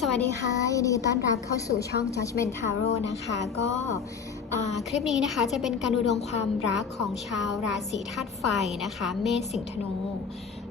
สวัสดีค่ะ ยินดีต้อนรับเข้าสู่ช่อง Judgment Tarot นะคะ ก็คลิปนี้นะคะจะเป็นการดูดวงความรักของชาวราศีธาตุไฟนะคะ เมษสิงห์ธนู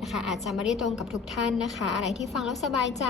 นะคะ อาจจะไม่ได้ตรงกับทุกท่านนะคะ อะไรที่ฟังแล้วสบายใจ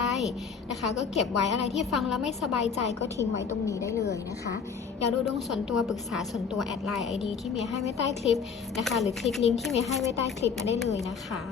นะคะ ก็เก็บไว้อะไรที่ฟังแล้วไม่สบายใจก็ทิ้งไว้ตรงนี้ได้เลยนะคะ อยากดูดวงส่วนตัวปรึกษาส่วนตัวแอดไลน์ ID ที่เมียให้ไว้ใต้คลิปนะคะ หรือคลิกลิงก์ที่เมียให้ไว้ใต้คลิปมาได้เลยนะคะ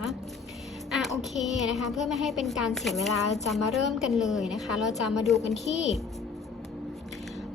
อะโอเคนะคะเพื่อไม่ให้เป็นการเสียเวลาจะมาเริ่มกันเลยนะคะ เราจะมาดูกันที่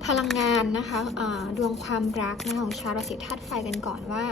พลังงานนะคะะดวงความรักนะของชาวราศีธาตุไฟกันก่อนว่า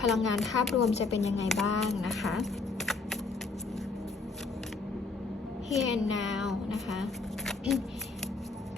พลังงานภาพรวมจะเป็นยังไงบ้างนะคะ here and now นะคะ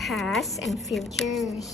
past and futures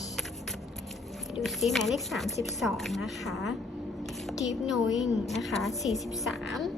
ดูซิหมายเลข 32 นะคะ deep knowing นะคะ 43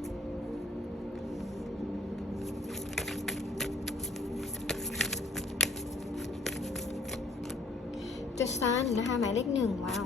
The Sun นะคะ หมายเลขหนึ่งว้าว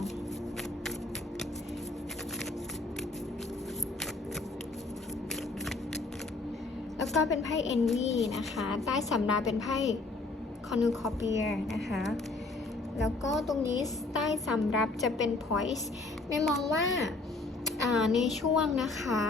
แล้วก็เป็นไพ่ Envy นะคะ ใต้สำราเป็นไพ่ Cornucopia นะคะ แล้วก็ตรงนี้ใต้สำรับจะเป็น Poise ไม่มองว่าในช่วงนะคะ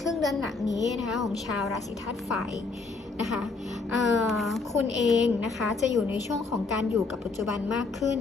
ครึ่งเดือนหลังนี้นะคะของชาวราศีธาตุไฟนะคะ คุณเองนะคะจะอยู่ในช่วงของการอยู่กับปัจจุบันมากขึ้น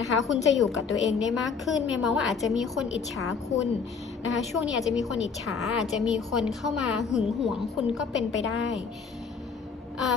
นะคะ คุณจะอยู่กับตัวเองได้มากขึ้นแม้มองว่าอาจจะมีคนอิจฉาคุณนะคะ ช่วงนี้อาจจะมีคนอิจฉาอาจจะมีคนเข้ามาหึงหวงคุณก็เป็นไปได้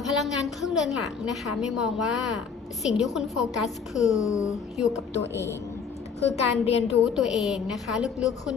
พลังงานครึ่งเดือนหลังนะคะ ไม่มองว่าสิ่งที่คุณโฟกัสคืออยู่กับตัวเอง คือการเรียนรู้ตัวเองนะคะ ลึกๆคุณ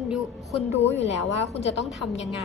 คุณรู้อยู่แล้วว่า คุณจะต้องทำยังไง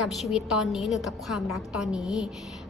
กับชีวิตตอนนี้หรือกับความรักตอนนี้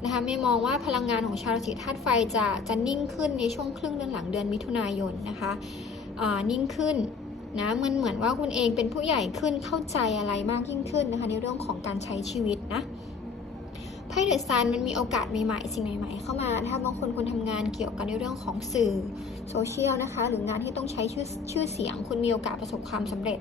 นะคะไม่มองว่าพลังงานของชาวราศีธาตุไฟจะจะนิ่งขึ้นในช่วงครึ่งเดือนหลังเดือนมิถุนายนนะคะนิ่งขึ้นนะมันเหมือนว่าคุณเองเป็นผู้ใหญ่ขึ้นเข้าใจอะไรมากยิ่งขึ้นนะคะในเรื่องของการใช้ชีวิตนะ ไพ่เดอะซันมันมีโอกาสใหม่ๆ สิ่งใหม่ๆ เข้ามาถ้าบางคนคุณทำงานเกี่ยวกับในเรื่องของสื่อโซเชียลนะคะ หรืองานที่ต้องใช้ชื่อชื่อเสียง คุณมีโอกาสประสบความสำเร็จ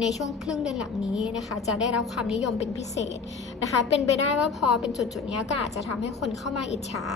ในช่วงครึ่งเดือนหลังนี้นะคะ จะได้รับความนิยมเป็นพิเศษนะคะ เป็นไปได้ว่าพอเป็นจุดๆนี้ก็อาจจะทำให้คนเข้ามาอิจฉา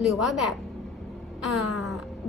หรือว่าแบบ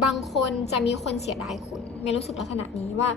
บางคนจะมีคนเสียดายคุณไม่รู้สึกลักษณะนี้ว่า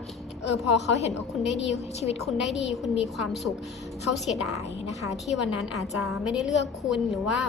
เออพอเขาเห็นว่าคุณได้ดีชีวิตคุณได้ดี คุณมีความสุขเขาเสียดายนะคะ ที่วันนั้นอาจจะไม่ได้เลือกคุณหรือว่า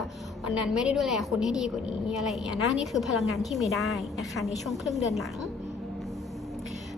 วันนั้นไม่ได้ดูแลคุณให้ดีกว่านี้อะไรอย่างเงี้ยนะนี่คือพลังงานที่ไม่ได้นะคะ ในช่วงครึ่งเดือนหลัง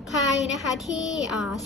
ใครนะคะที่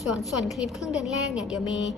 ส่วนส่วนคลิปครึ่งเดือนแรกเนี่ยเดี๋ยวเมย์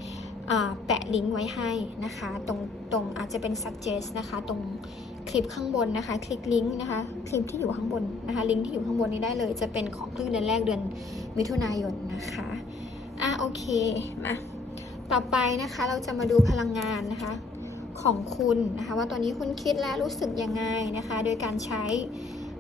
แปะลิงก์ไว้ให้นะคะ ตรงตรงอาจจะเป็น suggest นะคะตรง คลิปข้างบนนะคะ คลิกลิงก์นะคะคลิปที่อยู่ข้างบนนะคะ ลิงก์ที่อยู่ข้างบนนี้ได้เลย จะเป็นของครึ่งเดือนแรกเดือนมิถุนายนนะคะอะโอเคมาต่อไปนะคะเราจะมาดูพลังงานนะคะของคุณนะคะ ว่าตอนนี้คุณคิดและรู้สึกยังไงนะคะ โดยการใช้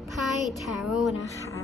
ไพ่ทาโร่นะคะ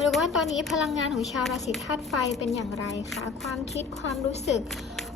มาดูว่าตอนนี้พลังงานของชาวราศีธาตุไฟเป็นอย่างไรคะความคิดความรู้สึก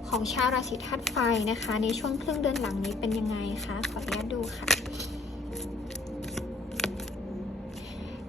ของชาวราศีธาตุไฟนะคะ ในช่วงครึ่งเดือนหลังนี้เป็นยังไงคะขออนุญาตดูค่ะ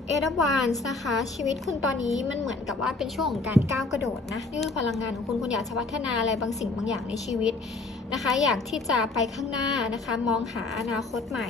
เอราบานส์นะคะ ชีวิตคุณตอนนี้มันเหมือนกับว่าเป็นช่วงของการก้าวกระโดดนะนี่คือพลังงานของคุณคุณอยากจะพัฒนาอะไรบางสิ่งบางอย่างในชีวิตนะคะ อยากที่จะไปข้างหน้านะคะ มองหาอนาคตใหม่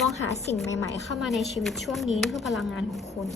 มองหาสิ่งใหม่ ๆ เข้ามาในชีวิตช่วงนี้นี่คือพลังงานของคุณ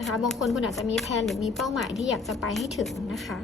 นะคะ บางคนคุณอาจจะมีแผนหรือมีเป้าหมายที่อยากจะไปให้ถึงนะคะ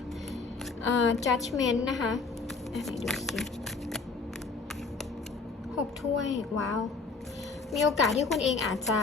uh, judgment นะคะไหนดูสิหกถ้วย ว้าว มีโอกาสที่คุณเองอาจจะ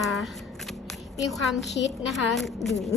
มีความคิดนะคะ หรือ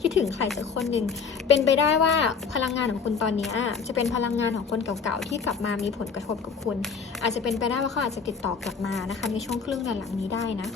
คิดถึงใครสักคนหนึ่ง เป็นไปได้ว่าพลังงานของคุณตอนนี้จะเป็นพลังงานของคนเก่าๆที่กลับมามีผลกระทบกับคุณ อาจจะเป็นไปได้ว่าเขาอาจจะติดต่อกลับมานะคะ ในช่วงครึ่งเดือนหลังนี้ได้นะ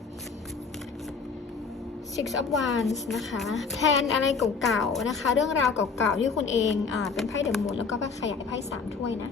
Six of Wands นะคะแพลนอะไรเก่าๆนะคะ เรื่องราวเก่าๆที่คุณเองอเป็นไพ่เดอะมูนแล้วก็ไพ่ขยายไพ่สามถ้วยนะ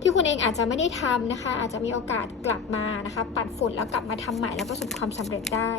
ที่คุณเองอาจจะไม่ได้ทำนะคะ อาจจะมีโอกาสกลับมานะคะ ปัดฝุ่นแล้วกลับมาทำใหม่แล้วประสบความสำเร็จได้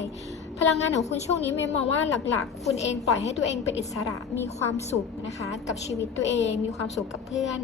พลังงานของคุณช่วงนี้เมย์มองว่าหลักๆ คุณเองปล่อยให้ตัวเองเป็นอิสระมีความสุขนะคะ กับชีวิตตัวเอง มีความสุขกับเพื่อน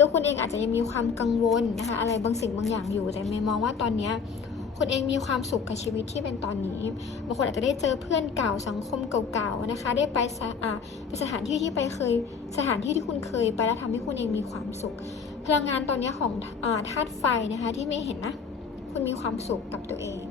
ลึกๆคุณเองอาจจะยังมีความกังวลนะคะ อะไรบางสิ่งบางอย่างอยู่แต่เมย์มองว่าตอนเนี้ย คุณเองมีความสุขกับชีวิตที่เป็นตอนนี้ บางคนอาจจะได้เจอเพื่อนเก่าสังคมเก่าๆนะคะ ได้ไปสะอาไปสถานที่ที่ไปเคยสถานที่ที่คุณเคยไปแล้วทำให้คุณเองมีความสุข พลังงานตอนนี้ของธาตุไฟนะคะที่ไม่เห็นนะ คุณมีความสุขกับตัวเอง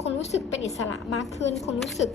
คุณรู้สึกเป็นอิสระมากขึ้น คุณรู้สึก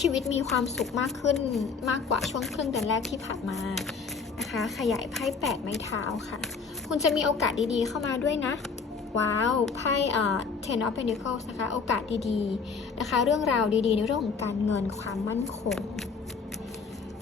ชีวิตมีความสุขมากขึ้นมากกว่าช่วงครึ่งเดือนแรกที่ผ่านมานะคะ ขยายไพ่แปดไม้เท้าค่ะ คุณจะมีโอกาสดีๆเข้ามาด้วยนะ ว้าวไพ่อ่า ten of pentacles นะคะโอกาสดีๆนะคะ เรื่องราวดีๆ ในเรื่องของการเงินความมั่นคง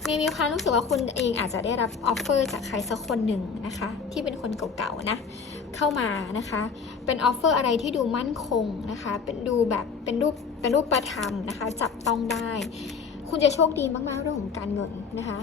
เมย์มีความรู้สึกว่าคุณเองอาจจะได้รับออฟเฟอร์จากใครสักคนหนึ่งนะคะ ที่เป็นคนเก่าๆนะ เข้ามานะคะ เป็นออฟเฟอร์อะไรที่ดูมั่นคงนะคะ เป็นดูแบบเป็นรูปเป็นรูปประธรรมนะคะ จับต้องได้ คุณจะโชคดีมากๆเรื่องของการเงินนะคะ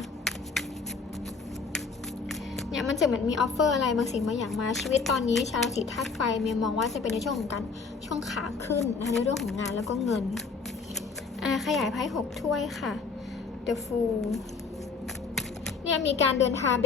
เนี่ยมันจะเหมือนมีออฟเฟอร์อะไรบางสิ่งบางอย่างมาชีวิตตอนนี้ชาวราศีธาตุไฟเมย์มองว่าจะเป็นในช่วงของการช่วงขาขึ้นนะคะในเรื่องของงานแล้วก็เงินอ่าขยายไพ่หกถ้วยค่ะ The Fool เนี่ยมีการเดินทางไป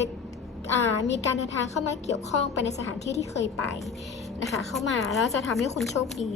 อ่ามีการเดินทางเข้ามาเกี่ยวข้องไปในสถานที่ที่เคยไปนะคะเข้ามาแล้วจะทำให้คุณโชคดี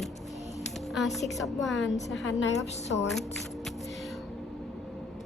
อ่า Six of Wands นะคะ Nine of Swords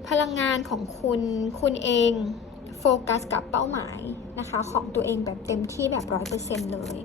พลังงานของคุณคุณเอง โฟกัสกับเป้าหมายนะคะของตัวเองแบบเต็มที่แบบร้อยเปอร์เซ็นต์เลย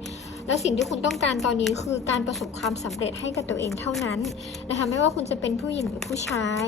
แล้วสิ่งที่คุณต้องการตอนนี้คือการประสบความสำเร็จให้กับตัวเองเท่านั้นนะคะไม่ว่าคุณจะเป็นผู้หญิงหรือผู้ชาย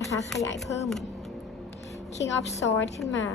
นะคะ ขยายเพิ่ม King of Swords ขึ้นมา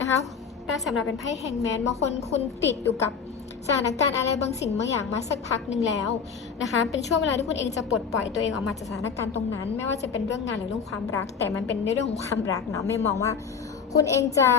นะคะได้สำหรับเป็นไพ่แฮงแมนบางคนคุณติดอยู่กับสถานการณ์อะไรบางสิ่งบางอย่างมาสักพักหนึ่งแล้วนะคะ เป็นช่วงเวลาที่คุณเองจะปลดปล่อยตัวเองออกมาจากสถานการณ์ตรงนั้น ไม่ว่าจะเป็นเรื่องงานหรือเรื่องความรัก แต่มันเป็นในเรื่องของความรักเนาะไม่มองว่า คุณเองจะ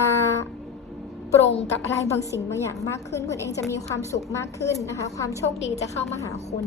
ปรงกับอะไรบางสิ่งบางอย่างมากขึ้น คุณเองจะมีความสุขมากขึ้นนะคะ ความโชคดีจะเข้ามาหาคุณ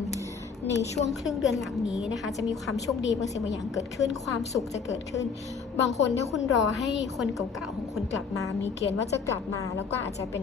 ในช่วงครึ่งเดือนหลังนี้นะคะ จะมีความโชคดีบางสิ่งบางอย่างเกิดขึ้น ความสุขจะเกิดขึ้น บางคนถ้าคุณรอให้คนเก่าๆของคุณกลับมา มีเกณฑ์ว่าจะกลับมา แล้วก็อาจจะเป็น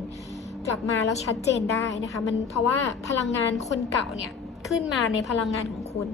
กลับมาแล้วชัดเจนได้นะคะ มันเพราะว่าพลังงานคนเก่าเนี่ยขึ้นมาในพลังงานของคุณ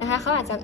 นะคะเขาอาจจะ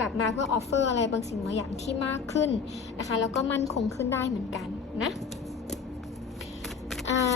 กลับมาเพื่อออฟเฟอร์อะไรบางสิ่งบางอย่างที่มากขึ้นนะคะ แล้วก็มั่นคงขึ้นได้เหมือนกันนะ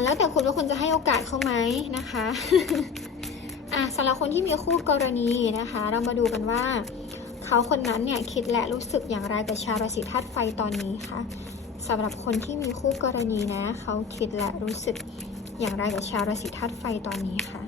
แล้วแต่คุณว่าคุณจะให้โอกาสเขาไหมนะคะอะสำหรับคนที่มีคู่กรณีนะคะ เรามาดูกันว่า เขาคนนั้นเนี่ยคิดและรู้สึกอย่างไรกับชาวราศีธาตุไฟตอนนี้คะสำหรับคนที่มีคู่กรณีนะ เขาคิดและรู้สึกอย่างไรกับชาวราศีธาตุไฟตอนนี้คะ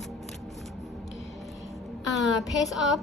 อ่า Page of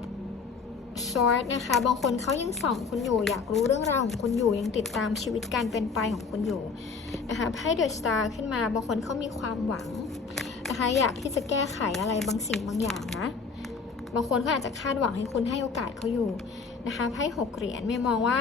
Sword นะคะ บางคนเขายังส่องคุณอยู่ อยากรู้เรื่องราวของคุณอยู่ ยังติดตามชีวิตการเป็นไปของคุณอยู่นะคะไพ่ The Star ขึ้นมา บางคนเขามีความหวังนะคะ อยากที่จะแก้ไขอะไรบางสิ่งบางอย่างนะ บางคนเขาอาจจะคาดหวังให้คุณให้โอกาสเขาอยู่นะคะไพ่หกเหรียญไม่มองว่า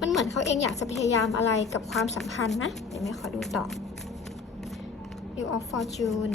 มันเหมือนเขาเองอยากจะพยายามอะไรกับความสัมพันธ์นะ เดี๋ยวไม่ขอดูต่อ You of Fortune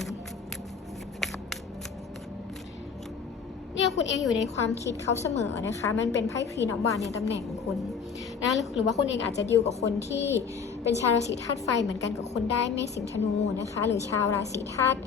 เนี่ย คุณเองอยู่ในความคิดเขาเสมอนะคะ มันเป็นไพ่ควีนอบบานในตำแหน่งของคุณนะหรือว่าคุณเองอาจจะดีลกับคนที่เป็นชาวราศีธาตุไฟเหมือนกันกับคุณได้เมษสิงห์ธนูนะคะ หรือชาวราศีธาตุ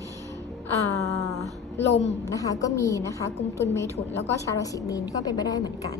ลมนะคะก็มีนะคะกุมตุลเมถุนแล้วก็ชาวราศีมีนก็เป็นไปได้เหมือนกัน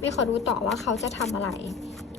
ไม่ขอรู้ต่อว่าเขาจะทำอะไร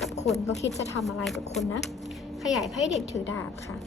กับคุณเขาคิดจะทำอะไรกับคุณนะ ขยายไพ่เด็กถือดาบค่ะ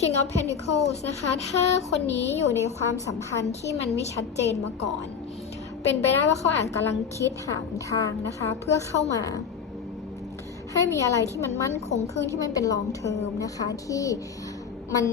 King of Pentacles นะคะ ถ้าคนนี้อยู่ในความสัมพันธ์ที่มันไม่ชัดเจนมาก่อน เป็นไปได้ว่าเขาอาจกำลังคิดหาทางนะคะ เพื่อเข้ามา ให้มีอะไรที่มันมั่นคงขึ้นที่มันเป็น long term นะคะ ที่มัน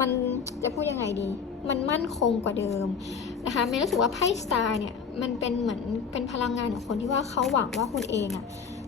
มันจะพูดยังไงดี มันมั่นคงกว่าเดิมนะคะเมย์รู้สึกว่าไพ่สตาร์เนี่ย มันเป็นเหมือนเป็นพลังงานของคนที่ว่าเขาหวังว่าคุณเองอะ่ะ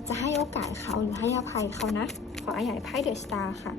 จะให้โอกาสเขาหรือให้อภัยเขานะ ขอขยายไพ่เดอะสตาร์ค่ะ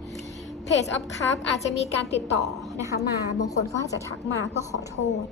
Page of Cup อาจจะมีการติดต่อนะคะมาบางคนเขาอาจจะทักมาเพื่อขอโทษ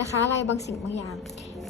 นะคะ อะไรบางสิ่งบางอย่าง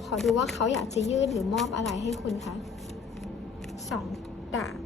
ขอดูว่าเขาอยากจะยื่นหรือมอบอะไรให้คุณคะสองดาบ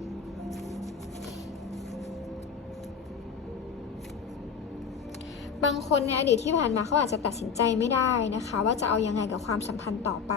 บางคนในอดีตที่ผ่านมาเขาอาจจะตัดสินใจไม่ได้นะคะ ว่าจะเอายังไงกับความสัมพันธ์ต่อไป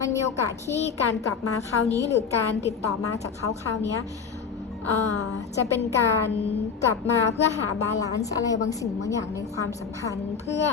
มันมีโอกาสที่การกลับมาคราวนี้หรือการติดต่อมาจากเขาคราวนี้จะเป็นการกลับมาเพื่อหาบาลานซ์อะไรบางสิ่งบางอย่างในความสัมพันธ์ เพื่อ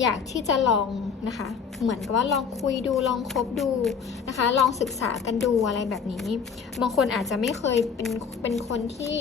อยากที่จะลองนะคะ เหมือนกับว่าลองคุยดูลองคบดูนะคะ ลองศึกษากันดูอะไรแบบนี้ บางคนอาจจะไม่เคยเป็นเป็นคนที่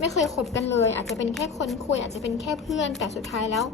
ไม่เคยคบกันเลย อาจจะเป็นแค่คนคุย อาจจะเป็นแค่เพื่อน แต่สุดท้ายแล้ว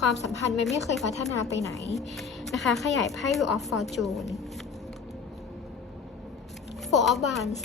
ความสัมพันธ์มันไม่เคยพัฒนาไปไหนนะคะ ขยายไพ่ Wheel of Fortune Four of Wands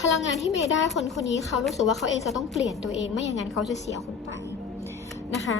พลังงานที่เมย์ได้คนคนนี้เขารู้สึกว่าเขาเองจะต้องเปลี่ยนตัวเอง ไม่อย่างนั้นเขาจะเสียคุณไปนะคะ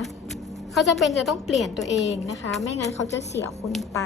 เขาจะเป็นจะต้องเปลี่ยนตัวเองนะคะ ไม่งั้นเขาจะเสียคุณไป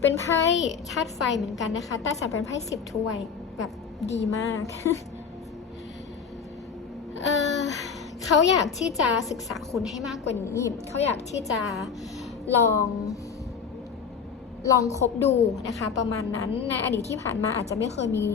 เป็นไพ่ธาตุไฟเหมือนกันนะคะแต่สับเป็นไพ่สิบถ้วยแบบดีมาก เขาอยากที่จะศึกษาคุณให้มากกว่านี้ เขาอยากที่จะลองลองคบดูนะคะ ประมาณนั้นในอดีตที่ผ่านมาอาจจะไม่เคยมี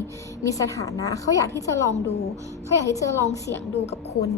มีสถานะ เขาอยากที่จะลองดู เขาอยากที่จะลองเสี่ยงดูกับคุณ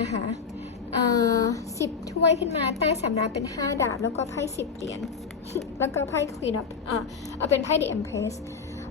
นะคะสิบถ้วยขึ้นมาใต้สำรับเป็นห้าดาบ แล้วก็ไพ่สิบเหรียญแล้วก็ไพ่ Queen of อ่าเอาเป็นไพ่ The Empress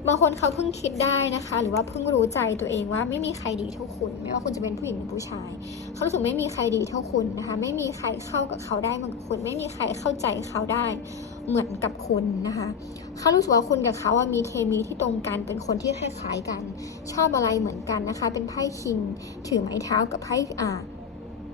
บางคนเขาเพิ่งคิดได้นะคะ หรือว่าเพิ่งรู้ใจตัวเองว่าไม่มีใครดีเท่าคุณ ไม่ว่าคุณจะเป็นผู้หญิงหรือผู้ชาย เขารู้สึกไม่มีใครดีเท่าคุณนะคะ ไม่มีใครเข้ากับเขาได้เหมือนคุณ ไม่มีใครเข้าใจเขาได้เหมือนกับคุณนะคะ เขารู้สึกว่าคุณกับเขาอะมีเคมีที่ตรงกัน เป็นคนที่คล้ายๆกัน ชอบอะไรเหมือนกันนะคะ เป็นไพ่คิง ถือไม้เท้ากับไพ่อ่า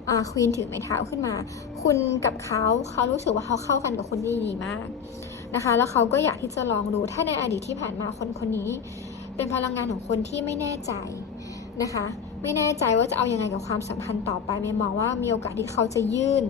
อ่าควีนถือไม้เท้าขึ้นมา คุณกับเขาเขารู้สึกว่าเขาเข้ากันกับคุณได้ดีมาก นะคะ แล้วเขาก็อยากที่จะลองดูถ้าในอดีตที่ผ่านมาคนคนนี้ เป็นพลังงานของคนที่ไม่แน่ใจนะคะ ไม่แน่ใจว่าจะเอาอยังไงกับความสัมพันธ์ต่อไปไม่มองว่ามีโอกาสที่เขาจะยื่น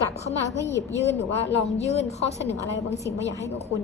กลับเข้ามาเพื่อหยิบยื่นหรือว่าลองยื่นข้อเสนออะไรบางสิ่งบางอย่างให้กับคุณ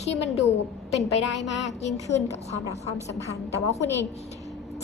ที่มันดูเป็นไปได้มากยิ่งขึ้นกับความรักความสัมพันธ์ แต่ว่าคุณเอง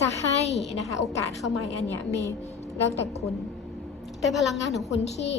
จะให้นะคะโอกาสเข้ามาอันเนี้ยเมย์แล้วแต่คุณเป็นพลังงานของคุณที่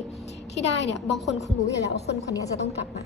ที่ได้เนี่ยบางคนคุณรู้อยู่แล้วว่าคนคนนี้จะต้องกลับมา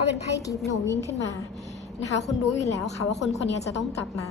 เพราเป็นไพ่ deep knowing ขึ้นมานะคะ คุณรู้อยู่แล้วค่ะว่าคนคนนี้จะต้องกลับมา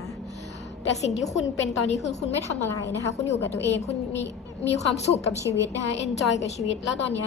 แต่สิ่งที่คุณเป็นตอนนี้คือคุณไม่ทำอะไรนะคะ คุณอยู่กับตัวเอง คุณมีมีความสุขกับชีวิตนะคะ enjoy กับชีวิต แล้วตอนนี้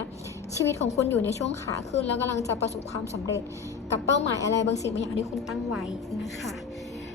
ชีวิตของคุณอยู่ในช่วงขาขึ้น แล้วกำลังจะประสบความสำเร็จกับเป้าหมายอะไรบางสิ่งบางอย่างที่คุณตั้งไว้นะคะ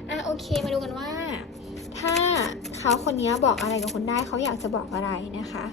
อะโอเคมาดูกันว่า ถ้าเขาคนนี้บอกอะไรกับคุณได้เขาอยากจะบอกอะไรนะคะ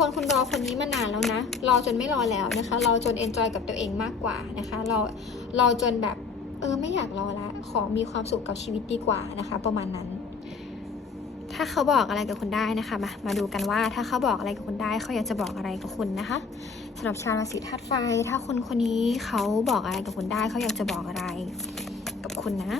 คนคุณรอคนนี้มานานแล้วนะ รอจนไม่รอแล้วนะคะ รอจน enjoy กับตัวเองมากกว่านะคะ รอรอจนแบบเออไม่อยากรอละ ขอมีความสุขกับชีวิตดีกว่านะคะ ประมาณนั้น ถ้าเขาบอกอะไรกับคุณได้นะคะ มา มาดูกันว่าถ้าเขาบอกอะไรกับคุณได้ เขาอยากจะบอกอะไรกับคุณนะคะสำหรับชาวราศีธาตุไฟ ถ้าคนคนนี้เขาบอกอะไรกับคุณได้ เขาอยากจะบอกอะไรกับคุณนะ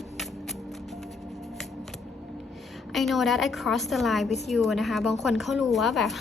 I know that I crossed the line with you นะคะ บางคนเขารู้ว่าแบบ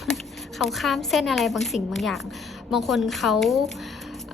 เขาข้ามเส้นอะไรบางสิ่งบางอย่าง บางคนเขา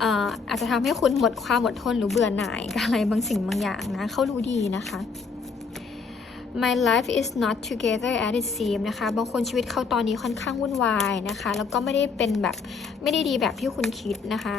อาอาจจะทำให้คุณหมดความอดทนหรือเบื่อหน่ายกับอะไรบางสิ่งบางอย่างนะเขารู้ดีนะคะ My life is not together as it seems นะคะ บางคนชีวิตเขาตอนนี้ค่อนข้างวุ่นวายนะคะ แล้วก็ไม่ได้เป็นแบบไม่ได้ดีแบบที่คุณคิดนะคะ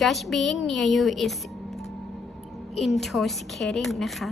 Just being near you is intoxicating นะคะ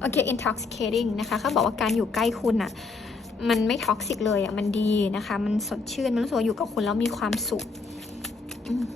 โอเค intoxicating นะคะเขาบอกว่าการอยู่ใกล้คุณอะ มันไม่ท็อกซิกเลยอะมันดีนะคะ มันสดชื่นมันรู้สึกว่าอยู่กับคุณแล้วมีความสุข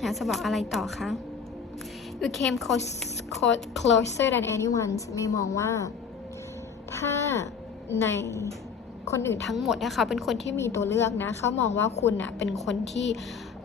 อยากจะบอกอะไรต่อคะ you came close, closer than anyone ไม่มองว่า ถ้าในคนอื่นทั้งหมดนะคะเป็นคนที่มีตัวเลือกนะ เขามองว่าคุณอะเป็นคนที่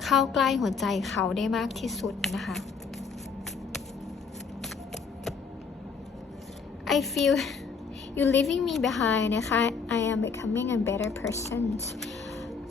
เข้าใกล้หัวใจเขาได้มากที่สุดนะคะ I feel you leaving me behind นะคะ I am becoming a better person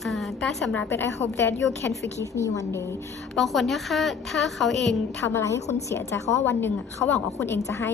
อ่าแต่สำหรับเป็น I hope that you can forgive me one day บางคนถ้าค่าถ้าเขาเองทำอะไรให้คุณเสียใจเขาว่าวันหนึ่งอะเขาหวังว่าคุณเองจะให้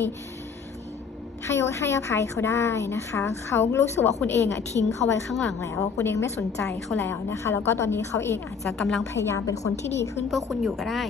ให้ให้อภัยเขาได้นะคะ เขารู้สึกว่าคุณเองอะทิ้งเขาไว้ข้างหลังแล้ว คุณเองไม่สนใจเขาแล้วนะคะ แล้วก็ตอนนี้เขาเองอาจจะกำลังพยายามเป็นคนที่ดีขึ้นเพื่อคุณอยู่ก็ได้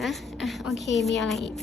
นะอะโอเคมีอะไรอีก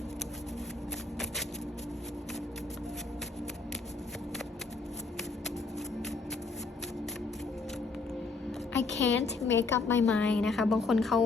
can't make up my mind นะคะ บางคนเขา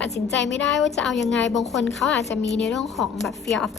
ตัดสินใจไม่ได้ว่าจะเอายังไง บางคนเขาอาจจะมีในเรื่องของแบบ fear of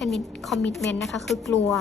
commitment นะคะ คือกลัว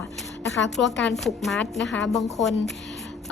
นะคะ กลัวการผูกมัดนะคะ บางคน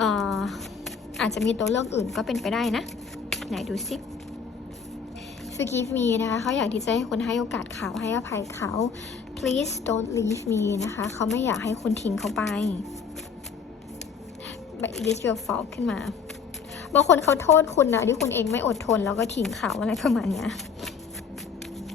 อ่ออาจจะมีตัวเลือกอื่นก็เป็นไปได้นะ ไหนดูซิ forgive me นะคะเขาอยากที่จะให้คุณให้โอกาสเขาให้อภัยเขา please don't leave me นะคะเขาไม่อยากให้คุณทิ้งเขาไป but it is your fault ขึ้นมา บางคนเขาโทษคุณนะที่คุณเองไม่อดทนแล้วก็ทิ้งเขาอะไรประมาณเนี้ย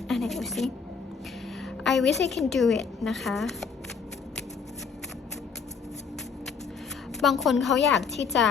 อันไหนดูซิ I wish I can do it นะคะ บางคนเขาอยากที่จะ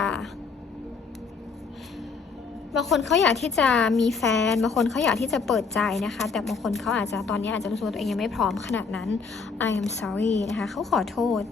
บางคนเขาอยากที่จะมีแฟน บางคนเขาอยากที่จะเปิดใจนะคะ แต่บางคนเขาอาจจะตอนนี้อาจจะรู้สึกว่าตัวเองยังไม่พร้อมขนาดนั้น I am sorry นะคะเขาขอโทษ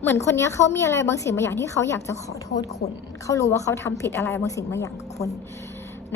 เหมือนคนนี้เขามีอะไรบางสิ่งบางอย่างที่เขาอยากจะขอโทษคุณเขารู้ว่าเขาทำผิดอะไรบางสิ่งบางอย่างกับคุณ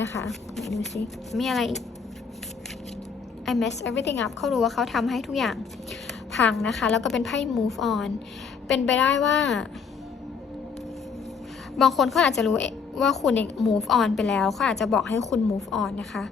นะคะดูสิมีอะไร I mess everything up เขารู้ว่าเขาทำให้ทุกอย่างพังนะคะ แล้วก็เป็นไพ่ move on เป็นไปได้ว่า บางคนเขาอาจจะรู้ ว่าคุณเอง move on ไปแล้วเขาอาจจะบอกให้คุณ move on นะคะ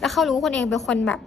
แล้วเขารู้คุณเองเป็นคนแบบ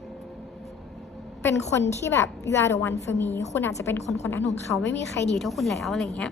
เป็นคนที่แบบ you are the one for me คุณอาจจะเป็นคนคนนั้นของเขาไม่มีใครดีเท่าคุณแล้วอะไรเงี้ย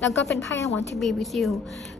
แล้วก็เป็นไพ่ I want to be with you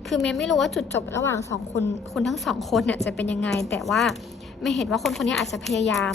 คือเมย์ไม่รู้ว่าจุดจบระหว่างสองคนคุณทั้งสองคนเนี่ยจะเป็นยังไง แต่ว่าไม่เห็นว่าคนคนนี้อาจจะพยายาม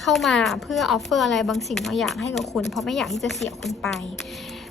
เข้ามาเพื่อออฟเฟอร์อะไรบางสิ่งบางอย่างให้กับคุณ เพราะไม่อยากที่จะเสียคุณไป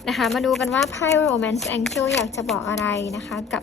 นะคะ มาดูกันว่าไพ่ Romance Angel อยากจะบอกอะไรนะคะ กับ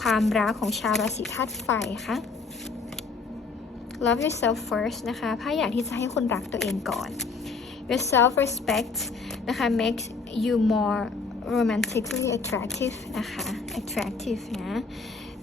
ความรักของชาวราศีธาตุไฟคะ Love yourself first นะคะไพ่อยากที่จะให้คุณรักตัวเองก่อน Your self respect นะคะ makes you more romantically attractive นะคะ attractive นะ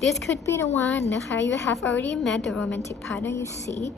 This could be the one นะคะ You have already met the romantic partner you seek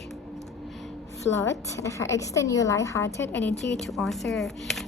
flirt นะคะ extend your light-hearted energy to author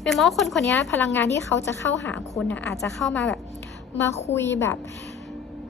เมมว่าคนคนนี้พลังงานที่เขาจะเข้าหาคุณนะอาจจะเข้ามาแบบมาคุยแบบ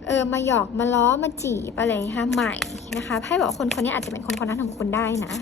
เออมาหยอกมาล้อมาจีบอะไรอย่างเงี้ยค่ะใหม่นะคะไพ่บอกคนคนนี้อาจจะเป็นคนคนนั้นของคุณได้นะ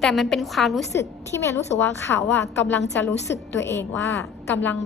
แต่มันเป็นความรู้สึกที่เมย์รู้สึกว่าเขาอะกำลังจะรู้สึกตัวเองว่ากำลัง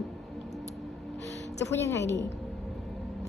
จะพูดยังไงดี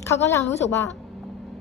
เขากำลังรู้สึกว่า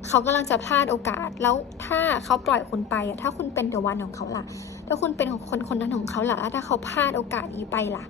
เขากำลังจะพลาดโอกาส แล้วถ้าเขาปล่อยคุณไปอะถ้าคุณเป็นเดอะวันของเขาล่ะ ถ้าคุณเป็นของคนคนนั้นของเขาล่ะ แล้วถ้าเขาพลาดโอกาสนี้ไปล่ะ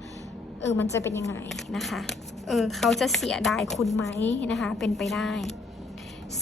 เออมันจะเป็นยังไงนะคะเออเขาจะเสียดายคุณไหมนะคะ เป็นไปได้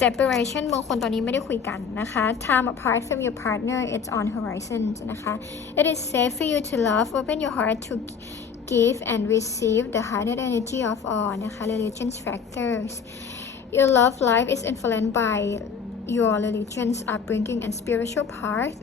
separation บางคนตอนนี้ไม่ได้คุยกันนะคะ time apart from your partner it's on horizon นะคะ it is safe for you to love open your heart to give and receive the heightened energy of all นะคะ religion's factors your love life is influenced by your religion's upbringing and spiritual path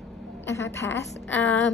นะคะ path um,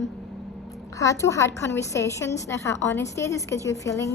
heart to heart conversations นะคะ honesty is because you're feeling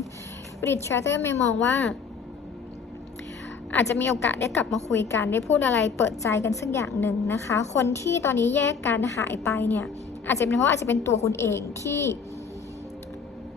with each other ไม่มองว่า อาจจะมีโอกาสได้กลับมาคุยกัน ได้พูดอะไรเปิดใจกันสักอย่างหนึ่งนะคะ คนที่ตอนนี้แยกกันหายไปเนี่ย อาจจะเป็นเพราะอาจจะเป็นตัวคุณเองที่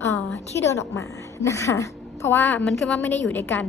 เอ่อที่เดินออกมานะคะ เพราะว่ามันคือว่าไม่ได้อยู่ด้วยกัน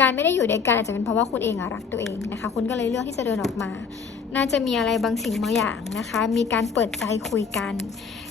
การไม่ได้อยู่ด้วยกันอาจจะเป็นเพราะว่าคุณเองอรักตัวเองนะคะ คุณก็เลยเลือกที่จะเดินออกมา น่าจะมีอะไรบางสิ่งบางอย่างนะคะ มีการเปิดใจคุยกัน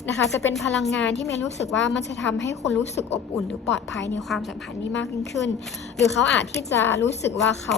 นะคะ จะเป็นพลังงานที่เมย์รู้สึกว่ามันจะทำให้คุณรู้สึกอบอุ่น หรือปลอดภัยในความสัมพันธ์นี้มากยิ่งขึ้น หรือเขาอาจที่จะรู้สึกว่าเขา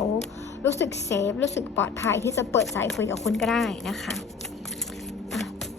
รู้สึกเซฟรู้สึกปลอดภัยที่จะเปิดใจคุยกับคุณก็ได้นะคะ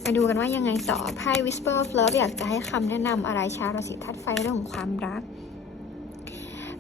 มาดูกันว่ายังไงต่อไพ่ Whisper of Love อยากจะให้คำแนะนำอะไรชาวราศีธาตุไฟเรื่องของความรัก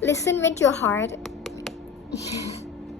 Listen with your heart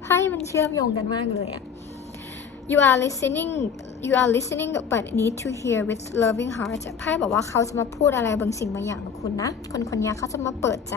ไพ่มันเชื่อมโยงกันมากเลยอะ you are listening you are listening but need to hear with loving heart ไพ่บอกว่าเขาจะมาพูดอะไรบางสิ่งบางอย่างกับคุณนะ คนคนนี้เขาจะมาเปิดใจ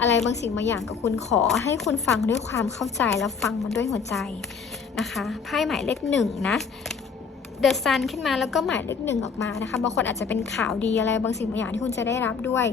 อะไรบางสิ่งบางอย่างกับคุณขอ ให้คุณฟังด้วยความเข้าใจแล้วฟังมันด้วยหัวใจนะคะไพ่หมายเลขหนึ่งนะ The Sun ขึ้นมาแล้วก็หมายเลขหนึ่งออกมานะคะบางคนอาจจะเป็นข่าวดีอะไรบางสิ่งบางอย่างที่คุณจะได้รับด้วย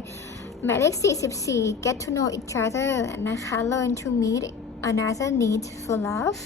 หมายเลข 44 get to know each other นะคะ learn to meet another need for love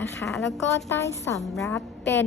นะคะ แล้วก็ใต้สำรับเป็น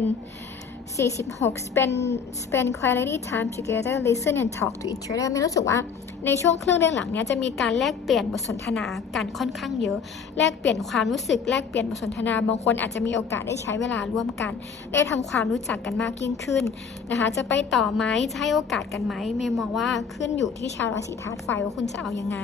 46 spend spend quality time together listen and talk to each other ไม่รู้สึกว่าในช่วงครึ่งเดือนหลังเนี้ยจะมีการแลกเปลี่ยนบทสนทนากันค่อนข้างเยอะ แลกเปลี่ยนความรู้สึกแลกเปลี่ยนบทสนทนา บางคนอาจจะมีโอกาสได้ใช้เวลาร่วมกัน ได้ทำความรู้จักกันมากยิ่งขึ้นนะคะ จะไปต่อไหมจะให้โอกาสกันไหมเมย์มองว่าขึ้นอยู่ที่ชาวราศีธาตุไฟว่าคุณจะเอายังไง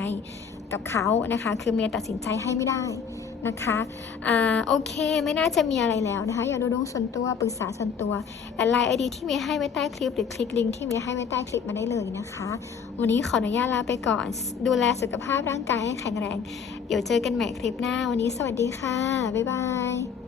กับเขานะคะ คือเมย์ตัดสินใจให้ไม่ได้ นะคะอ่าโอเคไม่น่าจะมีอะไรแล้วนะคะ อยากดูดวงส่วนตัวปรึกษาส่วนตัวแอดไลน์ไอดีที่มีให้ไว้ใต้คลิปหรือคลิกลิงก์ที่มีให้ไว้ใต้คลิปมาได้เลยนะคะ วันนี้ขออนุญาตลาไปก่อน ดูแลสุขภาพร่างกายให้แข็งแรง เดี๋ยวเจอกันใหม่คลิปหน้า วันนี้สวัสดีค่ะ บ๊ายบาย